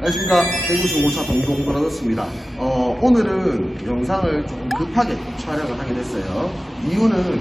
안녕하십니까. 195차 동동 브라더스입니다. 어, 오늘은 영상을 조금 급하게 촬영을 하게 됐어요. 이유는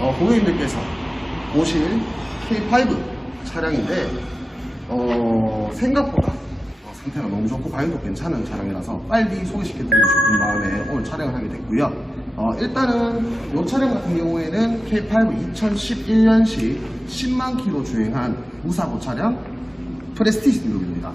어, 고객님들께서 보실 K5 차량인데 어, 생각보다 어, 상태가 너무 좋고 바이오도 괜찮은 차량이라서 빨리 소개시켜드리고 싶은 마음에 오늘 촬영을 하게 됐고요. 어, 일단은 이 차량 같은 경우에는 K5 2011년식 10만 킬로 주행한 무사고 차량 프레스티지 등급입니다.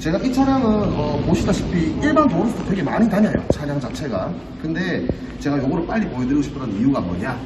제가 이 차량은 어, 보시다시피 일반 도로에서 되게 많이 다녀요 차량 자체가. 근데 제가 요거를 빨리 보여드리고 싶었던 이유가 뭐냐.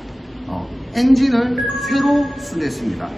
어, 엔진을 새로 쓰게 했습니다.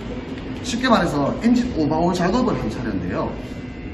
쉽게 말해서 엔진 오버홀 작업을 한 차량인데요.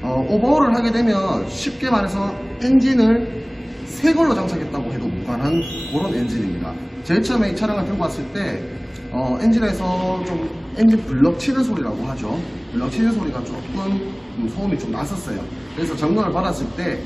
어, 오버홀을 하게 되면 쉽게 말해서 엔진을 새 걸로 장착했다고 해도 무관한 그런 엔진입니다 제일 처음에 이 차량을 들고 왔을 때 어, 엔진에서 좀 엔진 블럭 치는 소리라고 하죠. 블럭 치는 소리가 조금 음, 소음이 좀 났었어요. 그래서 점검을 받았을 때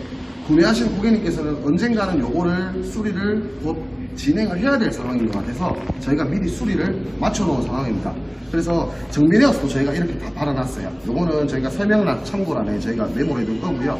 구매하신 고객님께서는 언젠가는 요거를 수리를 곧 진행을 해야 될 상황인 것 같아서 저희가 미리 수리를 맞춰놓은 상황입니다. 그래서 정비되어서도 저희가 이렇게 다 달아놨어요. 요거는 저희가 설명란 참고란에 저희가 메모를 해둘 거고요.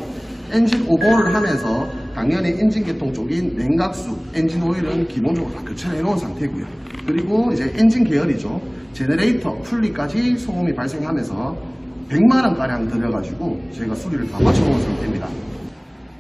엔진 오버를 하면서 당연히 엔진 개통 쪽인 냉각수, 엔진 오일은 기본적으로 다 교체를 해놓은 상태고요. 그리고 이제 엔진 계열이죠. 제네레이터, 풀리까지 소음이 발생하면서 100만원 가량 들여가지고 저희가 수리를 다 맞춰놓은 상태입니다.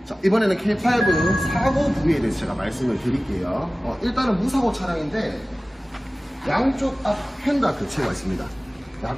자, 이번에는 K5 사고 부위에 대해서 제가 말씀을 드릴게요. 어, 일단은 무사고 차량인데 양쪽 앞 펜다 교체가 있습니다. 양,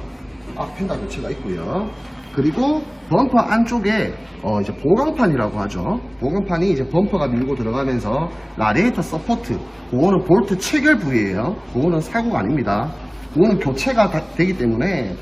앞 펜다 교체가 있고요. 그리고 범퍼 안쪽에 어, 이제 보강판이라고 하죠. 보강판이 이제 범퍼가 밀고 들어가면서 라디에이터 서포트, 그거는 볼트 체결 부위예요. 그거는 사고가 아닙니다. 그거는 교체가 다- 되기 때문에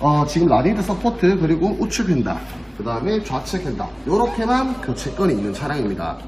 어, 지금 라디에이터 서포트 그리고 우측 펜다, 그 다음에 좌측 펜다 이렇게만 교체건이 있는 차량입니다.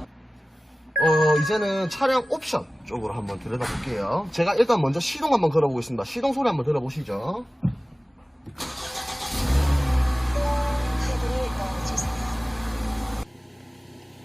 어, 이제는 차량 옵션 쪽으로 한번 들여다 볼게요. 제가 일단 먼저 시동 한번 걸어보겠습니다. 시동 소리 한번 들어보시죠.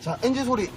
자, 엔진 소리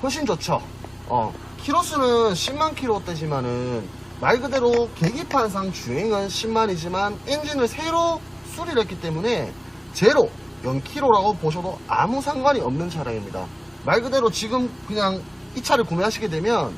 훨씬 좋죠. 어, 키로수는 10만 킬로대지만은 말 그대로 계기판상 주행은 10만이지만 엔진을 새로 수리를 했기 때문에 제로 0km라고 보셔도 아무 상관이 없는 차량입니다. 말 그대로 지금 그냥 이 차를 구매하시게 되면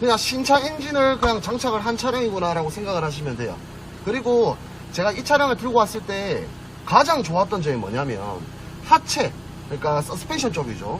그냥 신차 엔진을 그냥 장착을 한 차량이구나 라고 생각을 하시면 돼요. 그리고 제가 이 차량을 들고 왔을 때 가장 좋았던 점이 뭐냐면 하체, 그러니까 서스펜션 쪽이죠.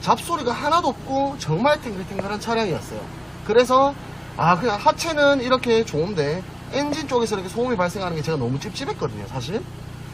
잡소리가 하나도 없고 정말 탱글탱글한 차량이었어요. 그래서 아 그냥 하체는 이렇게 좋은데 엔진 쪽에서 이렇게 소음이 발생하는 게 제가 너무 찝찝했거든요, 사실.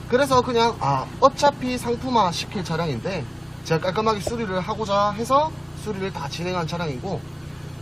그래서 그냥 아 어차피 상품화 시킬 차량인데 제가 깔끔하게 수리를 하고자 해서 수리를 다 진행한 차량이고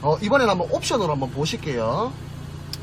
어, 이번에는 한번 옵션으로 한번 보실게요.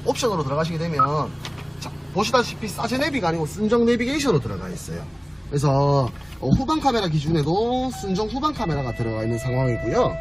옵션으로 들어가시게 되면 자, 보시다시피 사제 내비가 아니고 순정 내비게이션으로 들어가 있어요. 그래서 어, 후방 카메라 기준에도 순정 후방 카메라가 들어가 있는 상황이고요.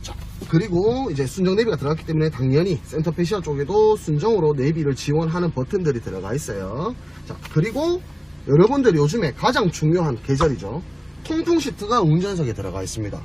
자, 그리고 이제 순정 내비가 들어갔기 때문에 당연히 센터 페시아 쪽에도 순정으로 내비를 지원하는 버튼들이 들어가 있어요. 자, 그리고 여러분들이 요즘에 가장 중요한 계절이죠. 통풍 시트가 운전석에 들어가 있습니다.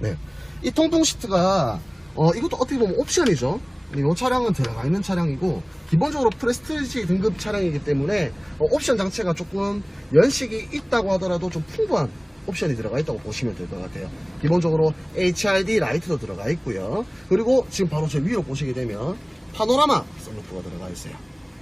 네. 이 통풍 시트가 어, 이것도 어떻게 보면 옵션이죠. 이 차량은 들어가 있는 차량이고 기본적으로 프레스티지 등급 차량이기 때문에 어, 옵션 장치가 조금 연식이 있다고 하더라도 좀 풍부한 옵션이 들어가 있다고 보시면 될 것 같아요. 기본적으로 HRD 라이트도 들어가 있고요. 그리고 지금 바로 제 위로 보시게 되면 파노라마 썬루프가 들어가 있어요.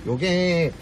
요게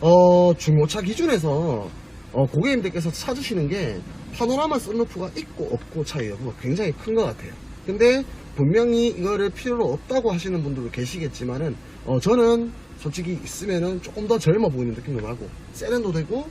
어, 중고차 기준에서 어, 고객님들께서 찾으시는 게 파노라마 썬루프가 있고 없고 차이가 굉장히 큰 것 같아요. 근데 분명히 이거를 필요로 없다고 하시는 분들도 계시겠지만은 어, 저는 솔직히 있으면은 조금 더 젊어 보이는 느낌도 나고 세련도 되고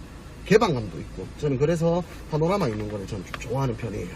개방감도 있고 저는 그래서 파노라마 있는 거를 저는 좀 좋아하는 편이에요.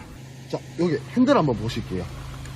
자 여기 핸들 한번 보실게요.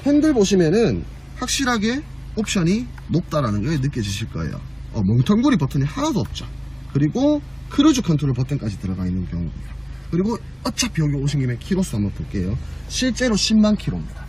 핸들 보시면은 확실하게 옵션이 높다라는 게 느껴지실 거예요. 어, 멍텅구리 버튼이 하나도 없죠. 그리고 크루즈 컨트롤 버튼까지 들어가 있는 경우고요. 그리고 어차피 여기 오신 김에 키로수 한번 볼게요. 실제로 10만 킬로입니다.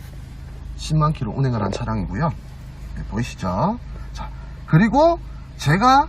10만 킬로 운행을 한 차량이고요. 네, 보이시죠? 자, 그리고 제가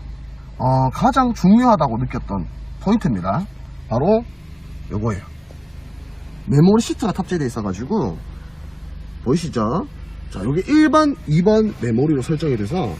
어, 가장 중요하다고 느꼈던 포인트입니다. 바로 요거예요. 메모리 시트가 탑재되어 있어 가지고 보이시죠? 자, 여기 1번, 2번 메모리로 설정이 돼서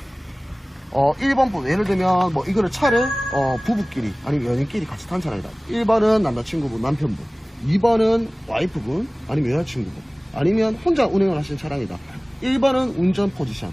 어, 1번 분, 예를 들면, 뭐, 이거를 차를, 어, 부부끼리, 아니면 연인끼리 같이 탄 차량이다. 1번은 남자친구분, 남편분. 2번은 와이프분, 아니면 여자친구분. 아니면 혼자 운행을 하시는 차량이다. 1번은 운전 포지션.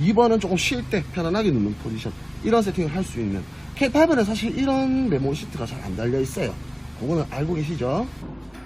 2번은 조금 쉴 때 편안하게 눕는 포지션. 이런 세팅을 할 수 있는. K8에는 사실 이런 메모 시트가 잘 안 달려 있어요. 그거는 알고 계시죠?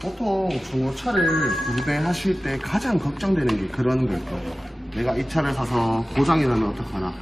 보통 중고차를 구매하실 때 가장 걱정되는 게 그런 걸 거예요. 내가 이 차를 사서 고장이 나면 어떡하나.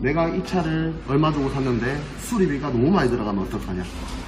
내가 이 차를 얼마 주고 샀는데 수리비가 너무 많이 들어가면 어떡하냐.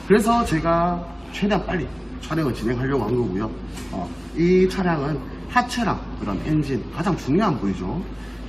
그래서 제가 최대한 빨리 촬영을 진행하려고 한 거고요. 어, 이 차량은 하체랑 그런 엔진 가장 중요한 부위죠.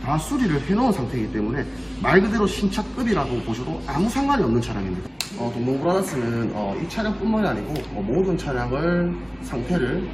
다 수리를 해놓은 상태이기 때문에 말 그대로 신차급이라고 보셔도 아무 상관이 없는 차량입니다. 어, 동동브라더스는 어, 이 차량뿐만이 아니고 어, 모든 차량을 상태를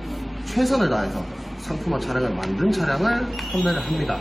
최선을 다해서 상품화 차량을 만든 차량을 판매를 합니다.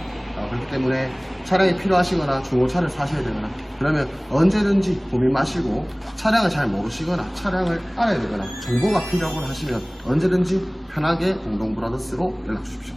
어, 그렇기 때문에 차량이 필요하시거나 중고차를 사셔야 되거나 그러면 언제든지 고민 마시고 차량을 잘 모르시거나 차량을 알아야 되거나 정보가 필요하거나 하시면 언제든지 편하게 동동브라더스로 연락 주십시오.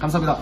감사합니다.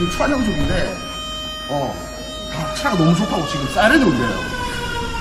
지금 촬영 중인데 어 아, 차가 너무 좋다고 지금 사이렌이 울려요.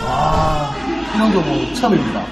아 이런 거뭐 처음입니다